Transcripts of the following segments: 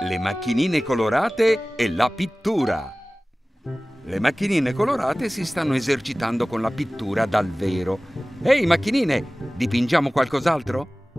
le macchinine colorate e la pittura. Le macchinine colorate si stanno esercitando con la pittura dal vero. Ehi, macchinine, dipingiamo qualcos'altro?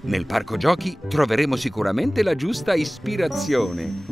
Nel parco giochi troveremo sicuramente la giusta ispirazione.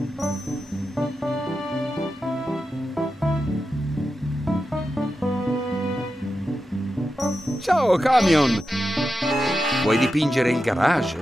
Ciao, camion! Vuoi dipingere il garage?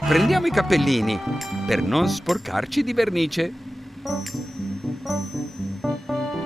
Prendiamo i cappellini per non sporcarci di vernice.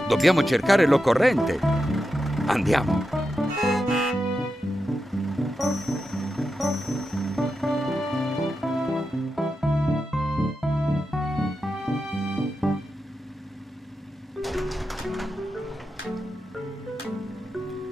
Dobbiamo cercare l'occorrente. Andiamo.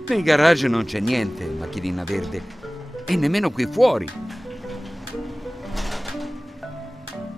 Nel garage non c'è niente, macchinina verde, e nemmeno qui fuori.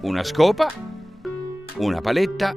Una scopa, una paletta,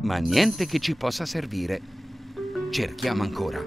ma niente che ci possa servire. Cerchiamo ancora.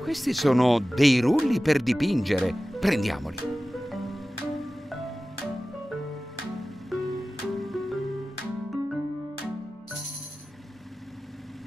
Questi sono dei rulli per dipingere. Prendiamoli.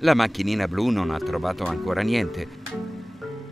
La macchinina blu non ha trovato ancora niente.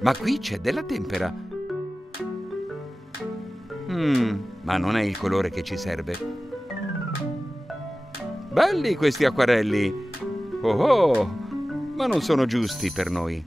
Ma qui c'è della tempera. Mm, ma non è il colore che ci serve. Belli questi acquarelli. Oh oh, ma non sono giusti per noi.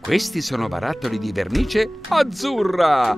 Questi sono barattoli di vernice azzurra.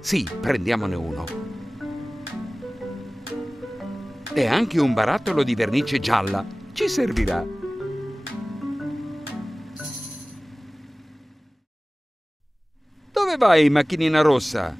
Sì, prendiamone uno. E anche un barattolo di vernice gialla. Ci servirà. Dove vai, macchinina rossa?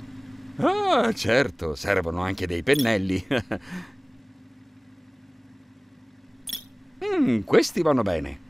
Ah, certo, servono anche dei pennelli. mm, questi vanno bene.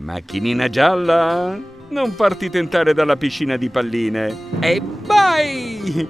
Macchinina gialla, non farti tentare dalla piscina di palline. E vai!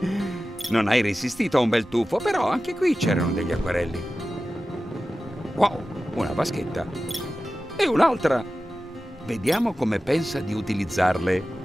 Non hai resistito a un bel tuffo, però anche qui c'erano degli acquarelli. Wow, una vaschetta. E un'altra. Vediamo come pensa di utilizzarle.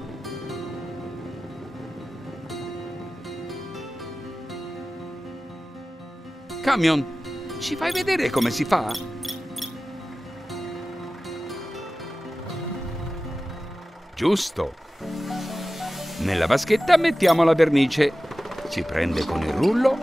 Camion, ci fai vedere come si fa? Giusto. Nella vaschetta mettiamo la vernice. Si prende con il rullo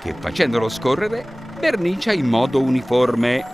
che facendolo scorrere vernicia in modo uniforme.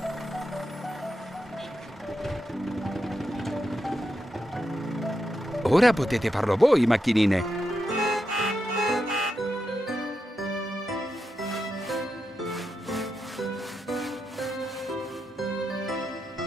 Ora potete farlo voi, macchinine.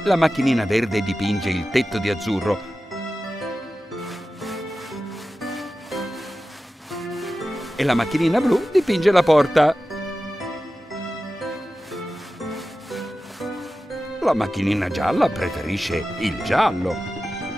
La macchinina verde dipinge il tetto di azzurro. E la macchinina blu dipinge la porta. La macchinina gialla preferisce il giallo,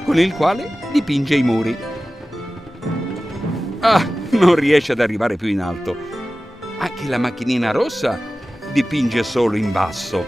con il quale dipinge i muri. Ah, non riesce ad arrivare più in alto. Anche la macchinina rossa dipinge solo in basso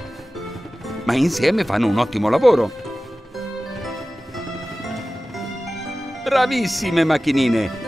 ma insieme fanno un ottimo lavoro. Bravissime macchinine!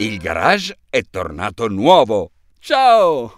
Il garage è tornato nuovo. Ciao!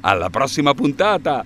Alla prossima puntata!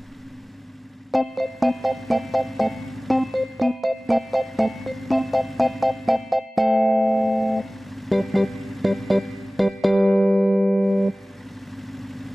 Thank you.